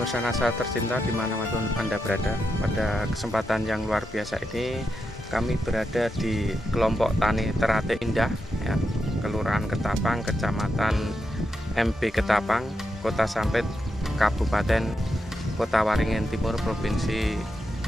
Usanasa tercinta di mana pun Anda berada Pada kesempatan yang luar biasa ini Kami berada di kelompok tani Terate Indah ya, Kelurahan Ketapang, Kecamatan MP Ketapang Kota Sampit, Kabupaten Kota Waringin Timur, Provinsi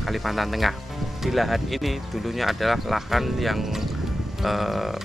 Kalimantan Tengah. Di lahan ini dulunya adalah lahan yang eh,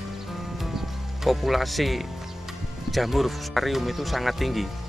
Populasi jamur fusarium itu sangat tinggi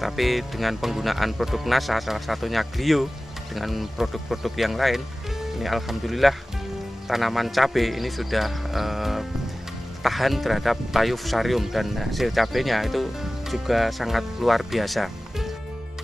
tapi dengan penggunaan produk NASA salah satunya Glio dengan produk-produk yang lain ini Alhamdulillah tanaman cabai ini sudah eh, tahan terhadap layu fusarium dan hasil cabainya itu juga sangat luar biasa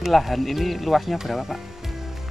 lahan ini luasnya berapa Pak?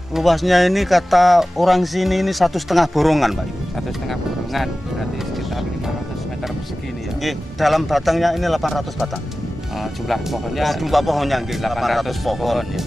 Luasnya ini kata orang sini ini satu setengah borongan Pak Satu setengah borongan berarti sekitar 500 meter persegi ini ya? Nggih, dalam batangnya ini 800 batang. Oh, jumlah pohonnya Oh, jumlah pohonnya nggih 800, 800 pohon. pohon ya.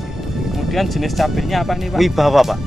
Kemudian jenis cabenya apa nih Pak? Wibawa Pak.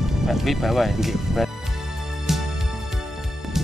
Wibawa ya. Nggih.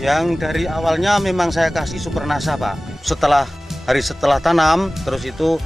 Yang dari awalnya memang saya kasih super nasa Pak. Setelah hari setelah tanam terus itu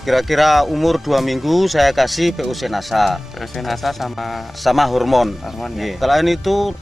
kira-kira umur dua minggu saya kasih PUC nasa Nasa sama sama hormon. hormon ya. Selain itu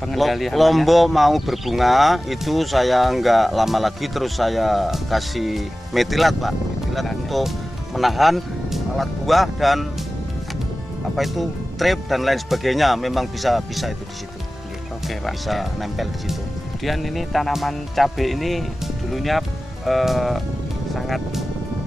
Pengendali Lo- Lombok mau berbunga itu saya nggak lama lagi terus saya kasih metilat pak metilat ya. untuk menahan alat buah dan apa itu trip dan lain sebagainya memang bisa bisa itu di situ Oke Pak. bisa nempel di situ Kemudian ini tanaman cabai ini dulunya eh, sangat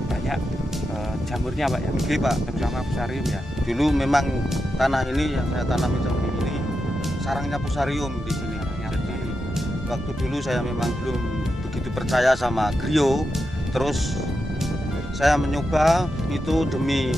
banyak eh, jamurnya Pak ya. Oke pak Terutama fusarium ya. dulu memang tanah ini yang saya tanami cabai ini sarangnya pusarium di sini. Jadi waktu dulu saya memang belum begitu percaya sama Grio terus saya mencoba itu demi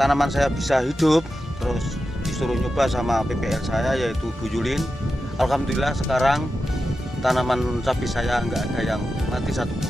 tanaman saya bisa hidup. Terus disuruh nyoba sama PPL saya yaitu Bu Yulin. Alhamdulillah sekarang tanaman cabai saya nggak ada yang mati satu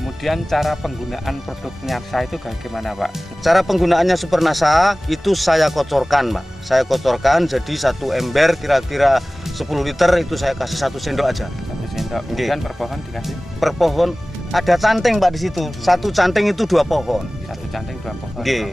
Kemudian cara penggunaan produk Nyarsa itu bagaimana Pak? Cara penggunaannya super nasa itu saya kocorkan, Pak. Saya kocorkan jadi satu ember kira-kira 10 liter itu saya kasih satu sendok aja. Satu sendok. Kemudian per pohon dikasih Per pohon ada canting, Pak di situ. Satu canting itu dua pohon. satu canting dua pohon. Nggih.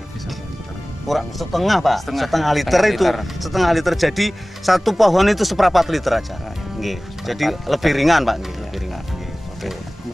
Kurang setengah, Pak. Setengah. Setengah, liter Setengah itu. liter. Setengah liter. Jadi satu pohon itu seperempat liter aja. Nah, ya. Nggih. Seperempat Jadi liter. lebih ringan, Pak. Nggih, Iya. lebih ringan. Nggih. Oke.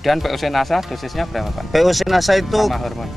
Kemudian PUC NASA dosisnya berapa Pak? POC nasa itu Sama hormon.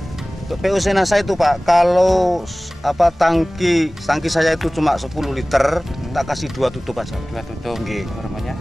POC NASA itu Pak, kalau apa tangki tangki saya itu cuma 10 liter, Hmm. tak kasih dua tutup aja. Dua tutup. Nggih. Hormonnya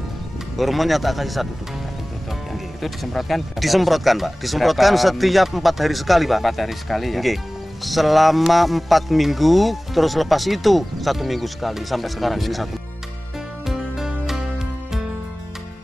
Hormonnya tak kasih satu tutup. satu tutup ya. Nggih. Itu disemprotkan berapa? Disemprotkan Pak, disemprotkan Berapa- setiap empat hari sekali Pak. empat hari sekali ya. Nggih. Selama empat minggu, terus lepas itu satu minggu sekali sampai Satu sekarang ini satu.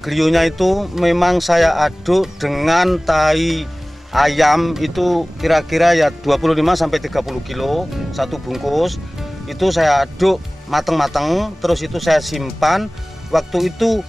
Glionya itu memang saya aduk dengan tai ayam itu kira-kira ya 25 sampai 30 kilo satu bungkus. Itu saya aduk mateng-mateng terus itu saya simpan. Waktu itu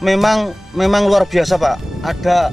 memang memang luar biasa, Pak. Ada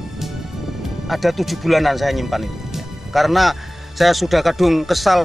ada tujuh bulanan saya nyimpan itu. Karena saya sudah kadung kesal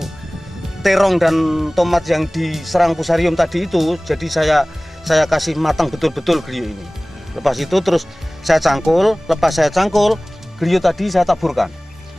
terong dan tomat yang diserang pusarium tadi itu, jadi saya saya kasih matang betul-betul glio ini. Lepas itu terus saya cangkul, lepas saya cangkul, glio tadi saya taburkan.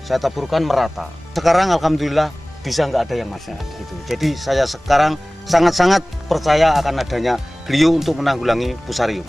Saya taburkan merata. Sekarang alhamdulillah bisa nggak ada yang masuk gitu. Jadi saya sekarang sangat-sangat percaya akan adanya glio untuk menanggulangi pusarium.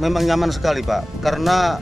Memang nyaman sekali Pak, karena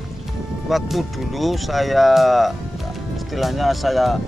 waktu dulu saya istilahnya saya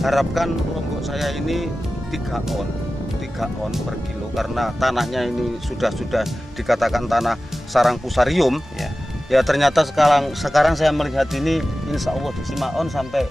harapkan lombok saya ini 3 on 3 on per kilo karena tanahnya ini sudah sudah dikatakan tanah sarang pusarium Ya. ya ternyata sekarang sekarang saya melihat ini insya Allah di 5 on sampai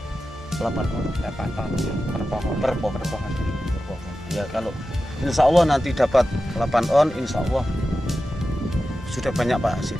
8 on 8 ton per pohon. Per pohon. Per pohon. per pohon. ya kalau insya Allah nanti dapat 8 on insya Allah sudah banyak Pak hasil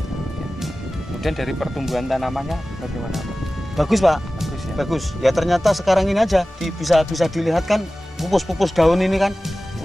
Kemudian dari pertumbuhan tanamannya bagaimana Pak? bagus Pak Bagus ya. bagus ya ternyata sekarang ini aja di- bisa bisa dilihat kan pupus-pupus daun ini kan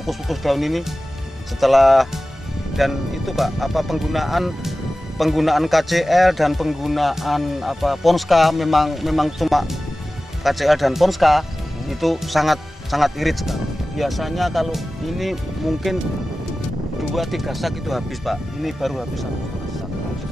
pupus-pupus daun ini setelah dan itu pak apa penggunaan penggunaan KCL dan penggunaan apa Ponska memang memang cuma KCL dan Ponska itu sangat sangat irit sekali biasanya kalau ini mungkin dua tiga sak itu habis pak. Ini baru habis satu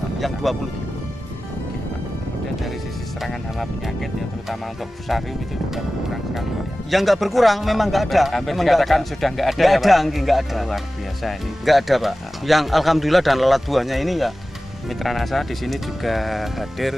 sak yang 20 kilo kemudian dari sisi serangan hama penyakit ya terutama untuk fusarium itu juga berkurang sekali. Pak. Yang nggak berkurang memang nggak ada Hampir memang dikatakan ada sudah nggak ada nggak ya ada Pak. Anggi, nggak ada Luar biasa ini. nggak ada pak Nah. yang alhamdulillah dan lelat buahnya ini ya Mitra NASA di sini juga hadir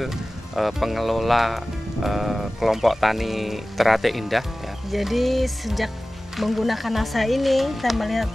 eh, pengelola eh, kelompok tani Terate Indah ya. Jadi sejak menggunakan NASA ini, kita melihat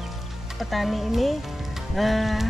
petani ini eh,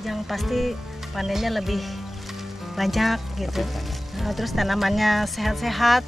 yang pasti panennya lebih banyak gitu. Nah, terus tanamannya sehat-sehat,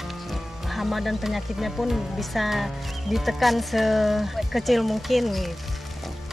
hama dan penyakitnya pun bisa ditekan sekecil mungkin gitu.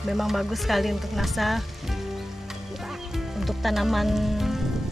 Memang bagus sekali untuk NASA. Untuk tanaman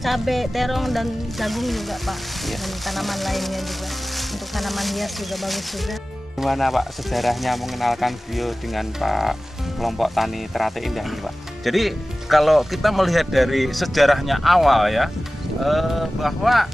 cabai, terong dan jagung juga Pak. Iya. Dan tanaman lainnya juga. Untuk tanaman hias juga bagus juga. Gimana Pak sejarahnya mengenalkan beliau dengan Pak kelompok tani Terate Indah ini Pak? Jadi kalau kita melihat dari sejarahnya awal ya eh, bahwa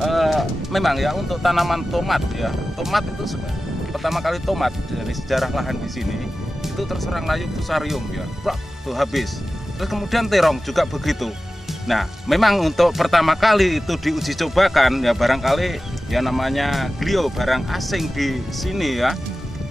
eh, memang ya untuk tanaman tomat ya. Tomat itu pertama kali tomat dari sejarah lahan di sini itu terserang layu fusarium ya. Plak, tuh habis. Terus kemudian terong juga begitu. Nah memang untuk pertama kali itu diuji cobakan ya barangkali ya namanya glio barang asing di sini ya.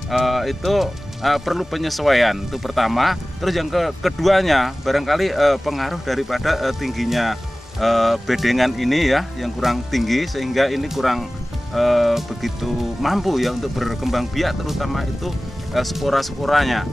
Eh, itu eh, perlu penyesuaian itu pertama. Terus yang ke keduanya barangkali eh, pengaruh daripada eh, tingginya eh, bedengan ini ya yang kurang tinggi sehingga ini kurang eh, begitu mampu ya untuk berkembang biak terutama itu eh, spora-sporanya.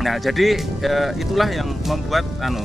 Nah jadi eh, itulah yang membuat anu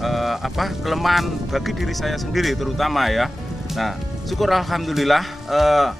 eh, apa kelemahan bagi diri saya sendiri terutama ya. Nah syukur alhamdulillah eh,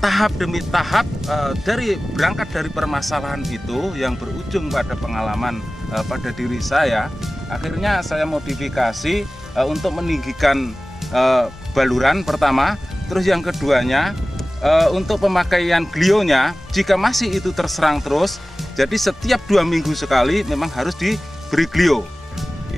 tahap demi tahap eh, dari berangkat dari permasalahan itu yang berujung pada pengalaman eh, pada diri saya akhirnya saya modifikasi eh, untuk meninggikan eh, baluran pertama terus yang keduanya eh, untuk pemakaian glionya jika masih itu terserang terus jadi setiap dua minggu sekali memang harus diberi glio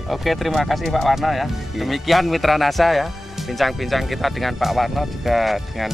Oke, terima kasih Pak Warno ya. Iya. Demikian Mitra NASA ya. Bincang-bincang kita dengan Pak Warno juga dengan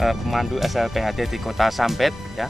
eh, pemandu SLPHD di Kota Sampit ya.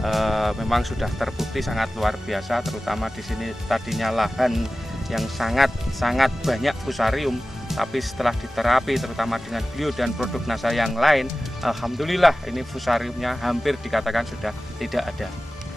Eh, memang sudah terbukti sangat luar biasa terutama di sini tadinya lahan yang sangat sangat banyak fusarium tapi setelah diterapi terutama dengan bio dan produk NASA yang lain alhamdulillah ini fusariumnya hampir dikatakan sudah tidak ada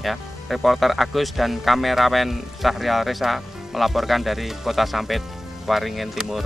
ya reporter Agus dan kameramen Sahrial Reza melaporkan dari Kota Sampit, Waringin Timur,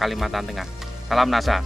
Kalimantan Tengah. Salam NASA.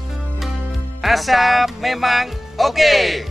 NASA memang oke.